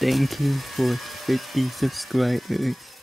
Thank you for 50 subscribers.